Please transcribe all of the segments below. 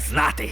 знати.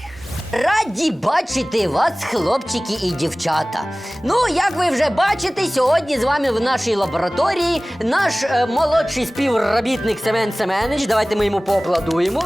Раді бачити вас, хлопчики і дівчата. Ну, як ви вже бачите, сьогодні з вами в нашій лабораторії наш е, молодший співробітник Семен Семенич. Давайте ми йому поаплодуємо.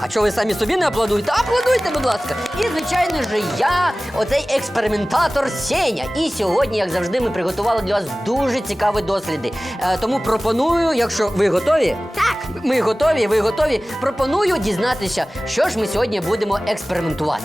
А чого ви самі собі не аплодуєте? Аплодуйте, будь ласка. І, звичайно ж, я, оцей експериментатор Сеня. І сьогодні, як завжди, ми приготували для вас дуже цікаві досліди. Е, тому пропоную, якщо ви готові. Так. Ми готові, ви готові. Пропоную дізнатися, що ж ми сьогодні будемо експериментувати.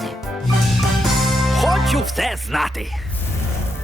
Хочу все знати.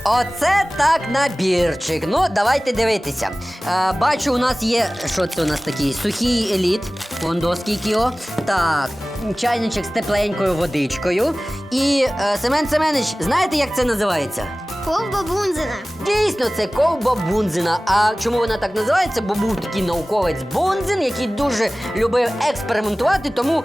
Оце так набірчик. Ну, давайте дивитися. Е, бачу, у нас є. Що це у нас такий? Сухий еліт. Вон до скільки його. Так, чайничок з тепленькою водичкою. І е, Семен Семенич, знаєте, як це називається? Ковба Бунзина. Дійсно, це ковба Бунзина. А чому вона так називається? Бо був такий науковець Бунзин, який дуже любив експериментувати, тому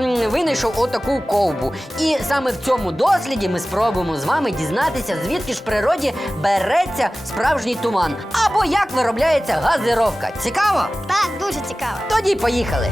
м, винайшов отаку ковбу. І саме в цьому досліді ми спробуємо з вами дізнатися, звідки ж в природі береться справжній туман, або як виробляється газировка. Цікаво? Так, дуже цікаво. Тоді поїхали.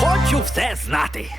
Хочу все знати.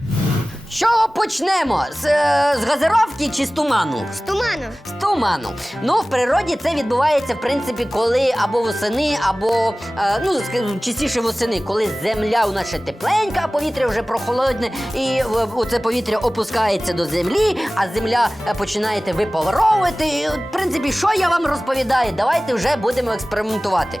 Чого почнемо? З, е, з газировки чи з туману? З туману. З туману. Ну, в природі це відбувається, в принципі, коли або восени, або е, ну, частіше восени, коли земля у нас ще тепленька, а повітря вже прохолодне, і е, оце повітря опускається до землі, а земля е, починаєте випаровувати. І, от, в принципі, що я вам розповідаю? Давайте вже будемо експериментувати.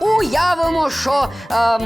Уявимо, що е,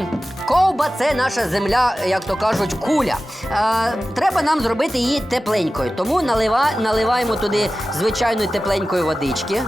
ковба це наша земля, як то кажуть, куля. Е, треба нам зробити її тепленькою, тому налива, наливаємо туди звичайної тепленької водички.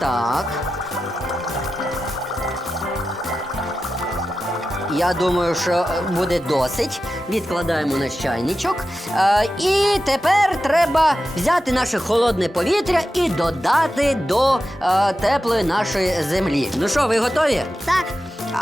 Так. Я думаю, що е, буде досить. Відкладаємо наш чайничок. Е, і тепер треба взяти наше холодне повітря і додати до е, теплої нашої землі. Ну що, ви готові? Так.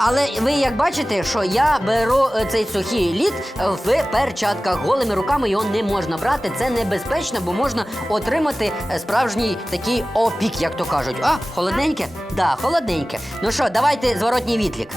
Але ви як бачите, що я беру е, цей сухий лід е, в перчатках. Голими руками його не можна брати. Це небезпечно, бо можна отримати е, справжній такий опік, як то кажуть. А, холодненьке? Да, холодненьке. Ну що, давайте зворотній відлік.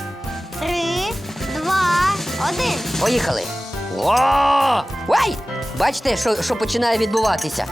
Три, два, один. Поїхали. О! Ой! Бачите, що, що починає відбуватися.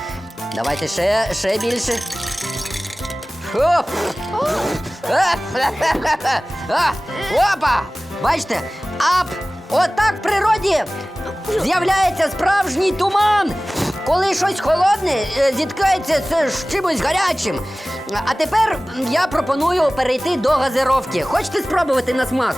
Давайте ще, ще більше. Опа! Бачите? Ап! Отак в природі з'являється справжній туман. Коли щось холодне е, зіткається з чимось гарячим. А тепер я пропоную перейти до газировки. Хочете спробувати на смак?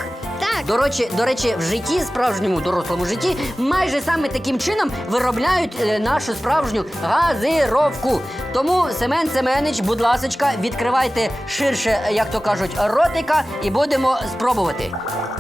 Так. До речі, до речі, в житті, справжньому дорослому житті, майже саме таким чином виробляють е, нашу справжню газировку. Тому Семен Семенич, будь ласочка, відкривайте ширше, е, як то кажуть, ротика, і будемо спробувати.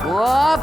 Оп.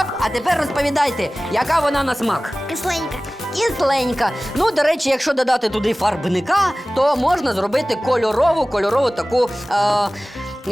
Оп. А тепер розповідайте, яка вона на смак. Кисленька. Кисленька. Ну, до речі, якщо додати туди фарбника, то можна зробити кольорову, кольорову таку. Е,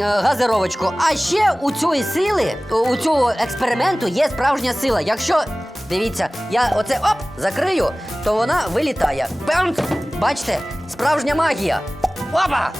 Газировочку. А ще у цієї сили, у- цього експерименту є справжня сила. Якщо дивіться, я оце оп закрию, то вона вилітає. Бамс! Бачите, справжня магія. Опа!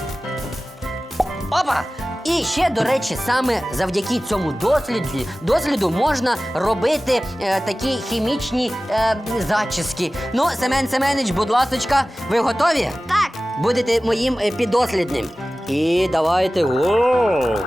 Опа! І ще, до речі, саме завдяки цьому досліду, досліду можна робити е, такі хімічні е, зачіски. Ну, Семен Семенич, будь ласочка, ви готові? Так. Будете моїм е, підослідним. І давайте. О!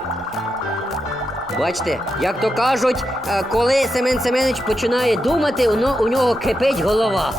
Бачите, як то кажуть, е, коли Семен Семенич починає думати, у, у нього кипить голова.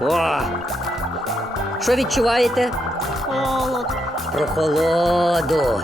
О! Що відчуваєте? Холод. Прохолоду.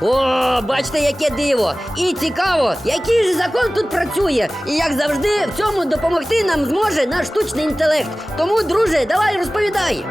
О, бачите, яке диво! І цікаво, який же закон тут працює. І як завжди, в цьому допомогти нам зможе наш штучний інтелект. Тому, друже, давай розповідай.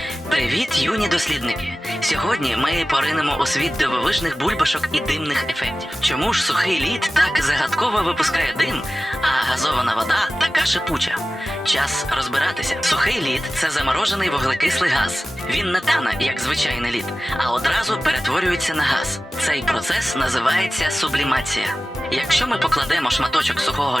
Привіт, юні дослідники! Сьогодні ми поринемо у світ дивовижних бульбашок і димних ефектів. Чому ж сухий лід так загадково випускає дим, а газована вода така шипуча? Час розбиратися. Сухий лід це заморожений вуглекислий газ. Він не тане, як звичайний лід, а одразу перетворюється на газ. Цей процес називається сублімація. Якщо ми покладемо шматочок сухого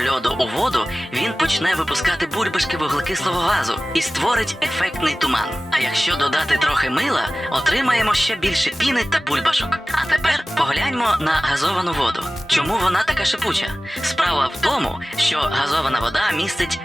льоду у воду, він почне випускати бульбашки вуглекислого газу і створить ефектний туман. А якщо додати трохи мила, отримаємо ще більше піни та бульбашок. А тепер погляньмо на газовану воду. Чому вона така шипуча? Справа в тому, що газована вода містить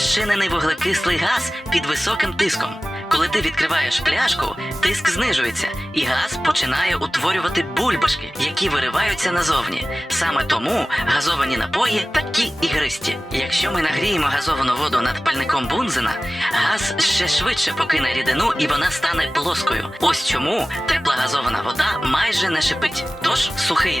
розчинений вуглекислий газ під високим тиском. Коли ти відкриваєш пляшку, тиск знижується, і газ починає утворювати бульбашки, які вириваються назовні. Саме тому газовані напої такі ігристі. Якщо ми нагріємо газовану воду над пальником бунзена, газ ще швидше покине рідину і вона стане плоскою. Ось чому тепла газована вода майже не шипить. Тож сухий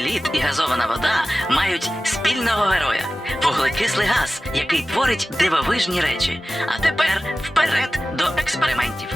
лід і газована вода мають спільного героя вуглекислий газ, який творить дивовижні речі. А тепер вперед до експериментів.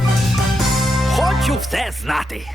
Хочу все знати.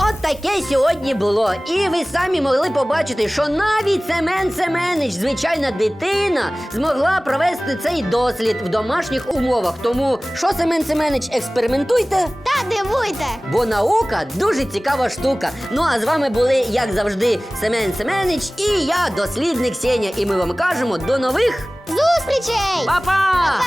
От таке сьогодні було. І ви самі могли побачити, що навіть Семен Семенич, звичайна дитина, змогла провести цей дослід в домашніх умовах. Тому що Семен Семенич, експериментуйте, Та дивуйте! бо наука дуже цікава штука. Ну а з вами були, як завжди, Семен Семенич і я, дослідник Сеня. І ми вам кажемо до нових Зустрічей! па-па!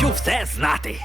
Хочу все знати.